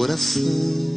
coração,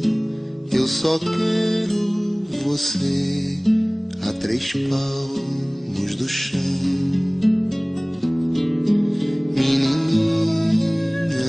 eu só quero você a três palmos do chão. Menininha,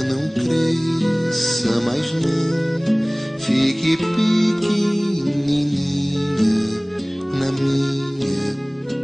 não cresça mais não, fique pequenininha na minha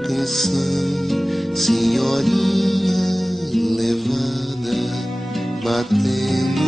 canção, senhorinha levada, batendo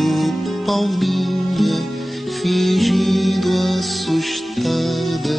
fingindo assustada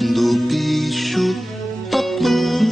do bicho papão.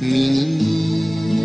Menininha,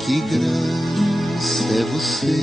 que graça é você,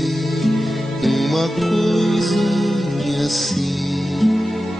uma coisinha assim,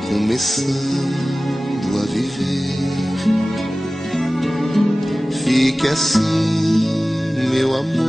começando a viver. Fique assim, meu amor,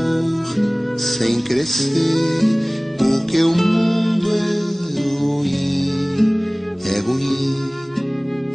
sem crescer, porque o mundo é ruim, é ruim,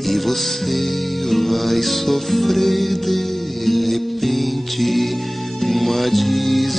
e você vai sofrer de repente uma desilusão,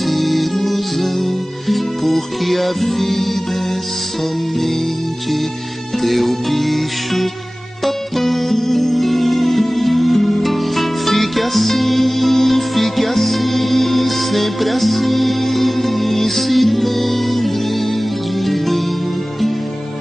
porque a vida é somente teu bicho papão. Fique assim, fique assim, sempre assim, se lembre de mim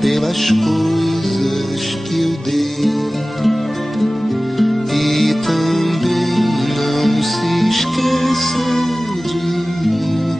pelas coisas que eu dei. E também não se esqueça de mim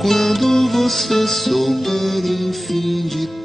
quando você souber, enfim, de